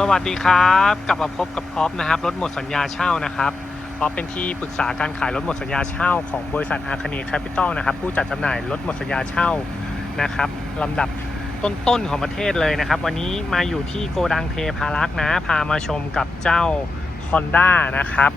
สวัสดีครับกลับมาพบกับออฟนะครับรถหมดสัญญาเช่านะครับออฟเป็นที่ปรึกษาการขายรถหมดสัญญาเช่าของบริษัทอาคานีแคปิตอลนะครับผู้จัดจำหน่ายรถหมดสัญญาเช่านะครับลำดับต้นๆของประเทศเลยนะครับ วันนี้มาอยู่ที่โกดังเทพารักษ์นะพามาชมกับเจ้า Honda นะครับ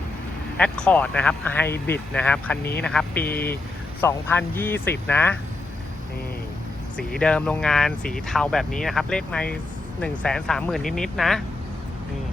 Accord นะครับ Hybrid นะครับคันนี้นะครับปี 2020 นะนี่สีเดิมโรงงานสีเทาแบบนี้นะครับเลขใน1 3 0 0 0 0 นิด ๆ นะ นี่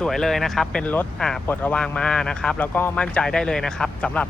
สวยๆเลยนะครับ เป็นรถอ่าปลดระวางมานะครับ แล้วก็มั่นใจได้เลยนะครับสำหรับ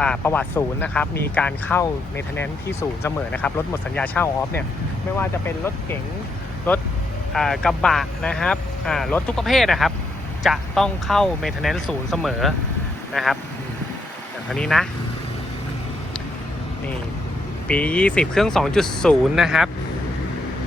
อ่าประวัติศูนย์นะครับ มีการเข้าในทนนที่ศูนย์เสมอนะครับ รถหมดสัญญาเช่าออฟเนี่ยไม่ว่าจะเป็นรถเก๋งรถกระบะนะครับรถทุกประเภทนะครับ จะต้องเข้าเมนเทนแนนศูนย์เสมอนะครับอย่างนี้นะนี่ปี 20 เครื่อง 2.0 นะครับ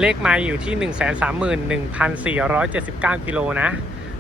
เลขไมาอยู่ที่ 131,479กิโลนะ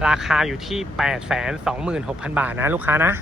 ราคาอยู่ที่ 826,000 บาทนะลูกค้านะ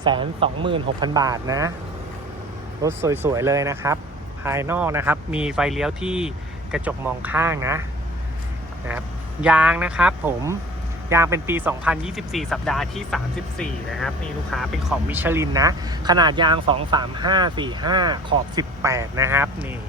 826,000 บาทนะ รถสวยๆเลยนะครับ ภายนอกนะครับ มีไฟเลี้ยวที่กระจกมองข้างนะนะครับยางนะครับผมยางเป็นปี 2024 สัปดาห์ที่ 34 นะครับ นี่ลูกค้าเป็นของมิชลินนะ ขนาดยาง 23545 ขอบ 18 นะครับ นี่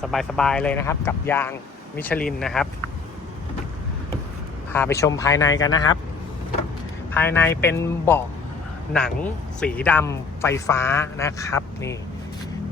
สบายๆเลยนะครับ กับยางมิชลินนะครับ พาไปชมภายในกันนะครับ ภายในเป็นเบาะหนังสีดำไฟฟ้านะครับนี่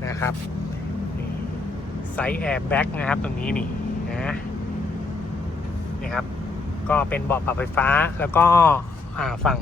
นะครับนี่ไซส์แอร์แบ็กนะครับตรงนี้นี่นะนี่ครับก็เป็นเบาะปรับไฟฟ้าแล้วก็ฝั่ง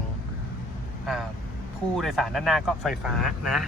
ผู้โดยสารด้านหน้าก็ไฟฟ้านะ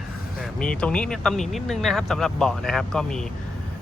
มีตรงนี้เนี่ยตำหนินิดนึงนะครับสำหรับเบาะนะครับก็มี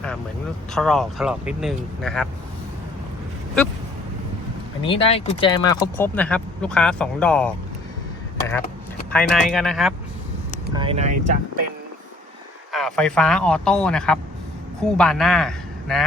อ่าเหมือนถลอกถลอกนิดนึงนะครับปึ๊บอันนี้ได้กุญแจมาครบๆนะครับ ลูกค้า 2 ดอกนะครับ ภายในกันนะครับ ภายในจะเป็นอ่าไฟฟ้าออโต้นะครับ คู่บานหน้านะ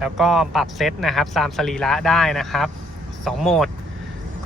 แล้วก็ปรับเซตนะครับตามสรีระได้นะครับ 2 โหมด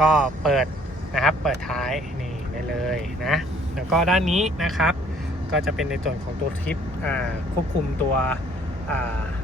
ก็เปิดนะครับ เปิดท้ายนี่ได้เลยนะแล้วก็ด้านนี้นะครับ ก็จะเป็นในส่วนของตัวทิปอ่าควบคุมตัว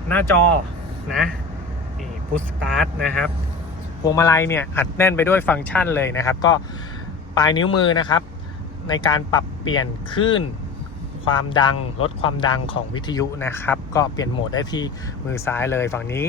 หน้าจอนะนี่พุชสตาร์ทนะครับพวงมาลัยเนี่ยอัดแน่นไปด้วยฟังก์ชันเลยนะครับ ก็ปลายนิ้วมือนะครับ ในการปรับเปลี่ยนคลื่นความดังลดความดังของวิทยุนะครับ ก็เปลี่ยนโหมดได้ที่มือซ้ายเลยฝั่งนี้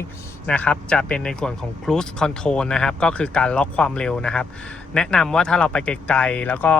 นะครับ จะเป็นในส่วนของ cruise control นะครับ ก็คือการล็อกความเร็วนะครับ แนะนำว่าถ้าเราไปไกลๆแล้วก็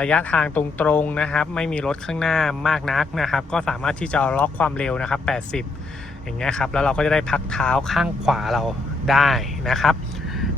ระยะทางตรงๆนะครับ ไม่มีรถข้างหน้ามากนักนะครับ ก็สามารถที่จะล็อกความเร็วนะครับ 80 อย่างเงี้ยครับ แล้วเราก็จะได้พักเท้าข้างขวาเราได้นะครับ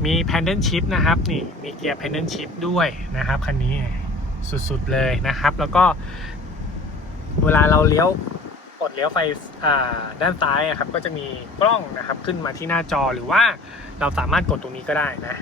มี pendant shift นะครับนี่มีเกียร์ pendant shift ด้วยนะครับคันนี้สุดๆเลยนะครับ แล้วก็เวลาเราเลี้ยวกดเลี้ยวไฟอ่าด้านซ้ายอะครับก็จะมีกล้องนะครับขึ้นมาที่หน้าจอหรือว่าเราสามารถกดตรงนี้ก็ได้นะ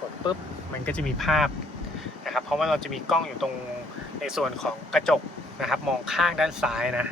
กดปุ๊บมันก็จะมีภาพ นะครับ เพราะว่าเราจะมีกล้องอยู่ตรงในส่วนของกระจกนะครับ มองข้างด้านซ้ายนะ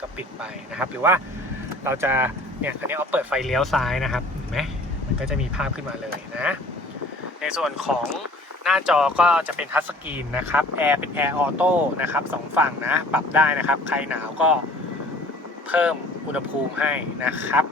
ก็ปิดไปนะครับ หรือว่าเราจะเนี่ยอันนี้เอาเปิดไฟเลี้ยวซ้ายนะครับเห็นไหมมันก็จะมีภาพขึ้นมาเลยนะ ในส่วนของหน้าจอก็จะเป็นทัชสกรีนนะครับแอร์เป็นแอร์ออโต้นะครับสองฝั่งนะปรับได้นะครับ ใครหนาวก็เพิ่มอุณหภูมิให้นะครับ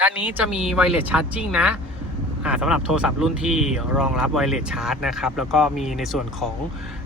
ด้านนี้จะมีไวเลสชาร์จิ่งนะ สำหรับโทรศัพท์รุ่นที่รองรับไวเลสชาร์จนะครับ แล้วก็มีในส่วนของ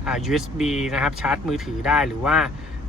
อ่า USB นะครับชาร์จมือถือได้หรือว่า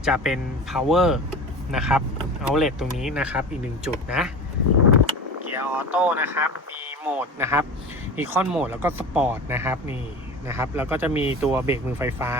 จะเป็น power นะครับ outlet ตรงนี้นะครับอีกหนึ่งจุดนะ เกียร์ออโต้นะครับ มีโหมดนะครับอีคอนโหมดแล้วก็สปอร์ตนะครับนี่นะครับ แล้วก็จะมีตัวเบรกมือไฟฟ้า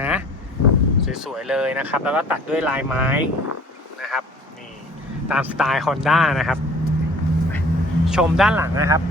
นะสวยๆเลยนะครับ แล้วก็ตัดด้วยลายไม้นะครับนี่ตามสไตล์ Honda นะครับ ชมด้านหลังนะครับ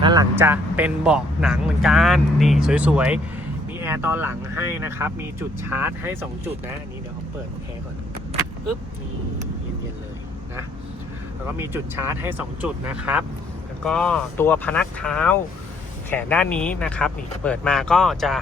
ด้านหลังจะเป็นเบาะหนังเหมือนกันนี่สวยๆ มีแอร์ตอนหลังให้นะครับ มีจุดชาร์จให้ 2 จุดนะอันนี้เดี๋ยวเอาเปิดแอร์ก่อนปึ๊บนี่เย็นๆเลยนะแล้วก็มีจุดชาร์จให้ 2 จุดนะครับ แล้วก็ตัวพนักเท้าแขนด้านนี้นะครับนี่เปิดมาก็จะ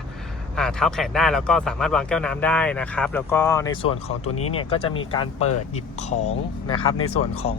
เท้าแขนได้แล้วก็สามารถวางแก้วน้ำได้นะครับ แล้วก็ในส่วนของตัวนี้เนี่ยก็จะมีการเปิดหยิบของนะครับ ในส่วนของ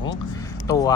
ตัว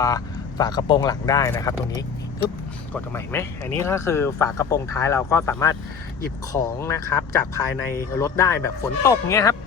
ฝากระโปรงหลังได้นะครับ ตรงนี้ อึ๊บกดตรงไหนไหมอันนี้ก็คือฝากระโปรงท้ายเราก็สามารถหยิบของนะครับ จากภายในรถได้แบบฝนตกเงี้ยครับ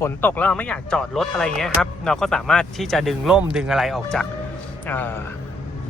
ฝนตกแล้วเราไม่อยากจอดรถอะไรเงี้ยครับ เราก็สามารถที่จะดึงร่มดึงอะไรออกจาก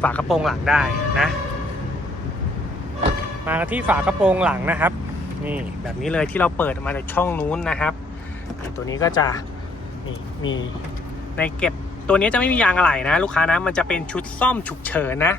ฝากระโปรงหลังได้นะ มาที่ฝากระโปรงหลังนะครับ นี่แบบนี้เลยที่เราเปิดออกมาจากช่องนู้นนะครับ ตัวนี้ก็จะนี่มีในเก็บตัวนี้จะไม่มียางอะไหล่นะ ลูกค้านะมันจะเป็นชุดซ่อมฉุกเฉินนะ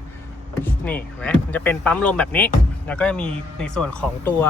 นี่เห็นไหมมันจะเป็นปั๊มลมแบบนี้ แล้วก็มีในส่วนของตัว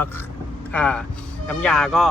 น้ำยาก็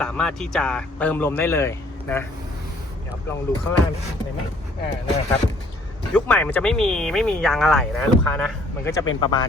สามารถที่จะเติมลมได้เลยนะเดี๋ยวลองดูข้างล่างนิดได้ไหมอ่านั่นนะครับ ยุคใหม่มันจะไม่มีไม่มียางอะไหล่นะลูกค้านะมันก็จะเป็นประมาณ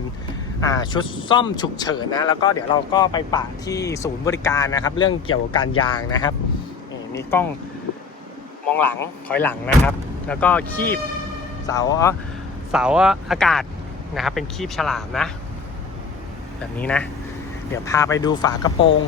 อ่าชุดซ่อมฉุกเฉินนะแล้วก็เดี๋ยวเราก็ไปปะที่ศูนย์บริการนะครับ เรื่องเกี่ยวกับการยางนะครับนี่มีกล้องมองหลังถอยหลังนะครับ แล้วก็คีบเสาเสาอากาศ นะครับ เป็นคีบฉลามนะ แบบนี้นะ เดี๋ยวพาไปดูฝากระโปรง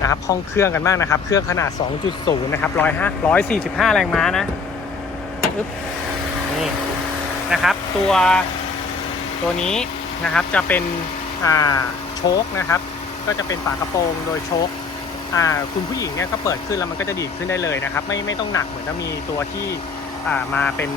นะครับ ห้องเครื่องกันบ้างนะครับ เครื่องขนาด 2.0 นะครับ105 145 แรงม้านะอึ๊บนี่นะครับ ตัวตัวนี้นะครับจะเป็นอ่าโชคนะครับ ก็จะเป็นฝากระโปรงโดยโชคอ่าคุณผู้หญิงเนี่ยก็เปิดขึ้นแล้วมันก็จะดีดขึ้นได้เลยนะครับ ไม่ไม่ต้องหนักเหมือนจะมีตัวที่อ่ามาเป็น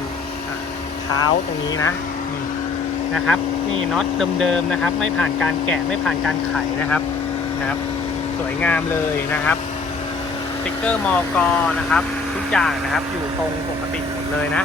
อ่าเท้าตรงนี้นะ นะครับ นี่น็อตเดิมๆนะครับ ไม่ผ่านการแกะไม่ผ่านการไขนะครับนะครับ สวยงามเลยนะครับสติ๊กเกอร์มอกอนะครับ ทุกอย่างนะครับอยู่ตรงปกติหมดเลยนะ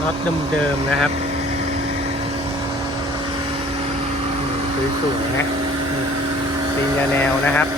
น็อตเดิมๆนะครับสวยๆนะนี่ตีนยาแนวนะครับ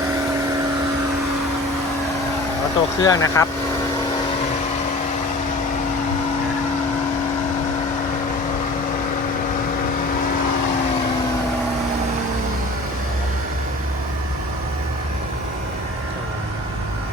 แล้วตัวเครื่องนะครับ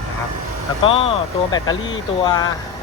นะครับแล้ว ก็ตัวแบตเตอรี่ตัว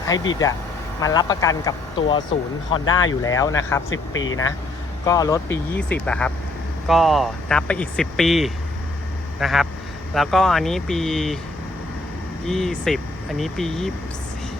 ไฮบริดอะมันรับประกันกับตัวศูนย์ Honda อยู่แล้วนะครับ 10 ปีนะ ก็ลดปี 20อะครับ ก็นับไปอีก 10 ปีนะครับ แล้วก็อันนี้ปี 20 อันนี้ปี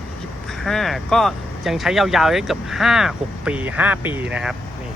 25 ก็ยังใช้ยาวๆได้เกือบ 5 6 ปี 5 ปีนะครับนี่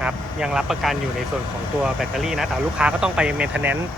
ครับยังรับประกันอยู่ในส่วนของตัวแบตเตอรี่นะ แต่ลูกค้าก็ต้องไปเมนเทนแนนซ์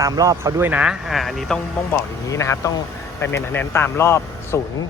ตามรอบเขาด้วยนะอ่าอันนี้ต้องต้องบอกอย่างนี้นะครับต้อง ไปเมนเทนแนนตามรอบศูนย์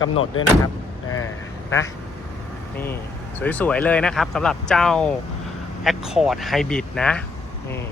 กำหนดด้วยนะครับอ่านะนี่สวย ๆ เลยนะครับสำหรับเจ้า Accord Hybrid นะนี่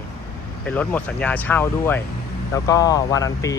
เป็นรถหมดสัญญาเช่าด้วย แล้วก็วารันตี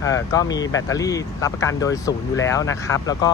เอ่อก็มีแบตเตอรี่รับประกันโดยศูนย์อยู่แล้วนะครับ แล้วก็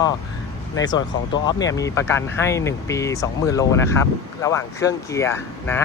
ในส่วนของตัวออฟเนี่ยมีประกันให้ 1 ปี 20,000 โลนะครับ ระหว่างเครื่องเกียร์นะ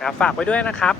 นะฝากไว้ด้วยนะครับ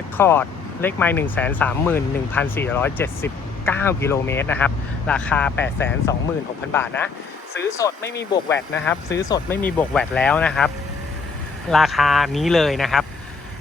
Accord เลขไมล์1 3 1 4 7 9กิโลเมตรนะครับ ราคา826,000บาทนะ ซื้อสดไม่มีบวกแวดนะครับ ซื้อสดไม่มีบวกแวดแล้วนะครับ ราคานี้เลยนะครับ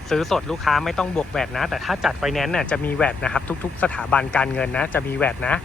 ซื้อสดลูกค้าไม่ต้องบวกแวดนะ แต่ถ้าจัดไฟแนนซ์เนี่ยจะมีแวดนะครับ ทุก ๆ สถาบันการเงินนะ จะมีแวดนะ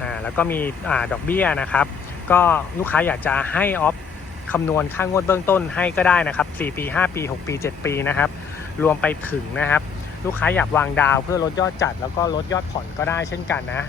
อ่าแล้วก็มีอ่าดอกเบี้ยนะครับ ก็ลูกค้าอยากจะให้ออฟคำนวณค่างวดเบื้องต้นให้ก็ได้นะครับ 4 ปี 5 ปี 6 ปี 7 ปีนะครับ รวมไปถึงนะครับ ลูกค้าอยากวางดาวเพื่อลดยอดจัด แล้วก็ลดยอดผ่อนก็ได้เช่นกันนะ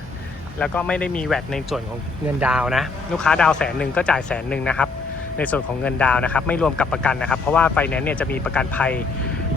แล้วก็ไม่ได้มีแวดในส่วนของเงินดาวนะ ลูกค้าดาวแสนหนึ่งก็จ่ายแสนหนึ่งนะครับ ในส่วนของเงินดาวนะครับ ไม่รวมกับประกันนะครับ เพราะว่าไฟแนนซ์เนี่ยจะมีประกันภัย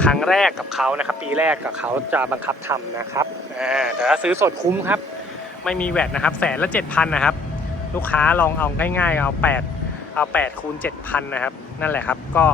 ครั้งแรกกับเขานะครับ ปีแรกกับเขาจะบังคับทำนะครับแต่ถ้าซื้อสดคุ้มครับ ไม่มีแวดนะครับแสนละเจ็ดพันนะครับ ลูกค้าลองเอาง่ายๆเอาแปดเอาแปดคูณเจ็ดพันนะครับ นั่นแหละครับก็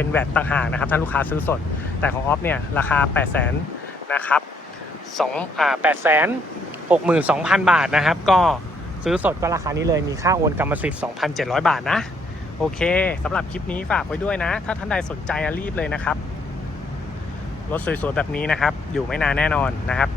เป็นแวดต่างหากนะครับ ถ้าลูกค้าซื้อสด แต่ของออฟเนี่ยราคา 8 0 0 0 0นนะครับสองอ่าแปดแสนหกหมื่นสองพันบาทนะครับ ก็ซื้อสดก็ราคานี้เลยมีค่าโอนกรรมสิทธิ์2,700 บาทนะ โอเคสำหรับคลิปนี้ฝากไว้ด้วยนะ ถ้าท่านใดสนใจรีบเลยนะครับ รถสวยๆแบบนี้นะครับ อยู่ไม่นานแน่นอนนะครับ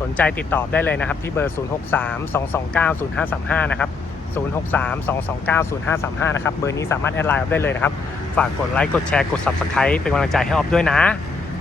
สนใจติดต่อได้เลยนะครับ ที่เบอร์ 0632290535 นะครับ 0632290535 นะครับ เบอร์นี้สามารถแอดไลน์ออฟได้เลยนะครับ ฝากกดไลค์กดแชร์กด Subscribe เป็นกำลังใจให้ออฟด้วยนะ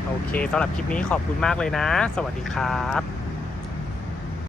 โอเคสำหรับคลิปนี้ขอบคุณมากเลยนะ สวัสดีครับ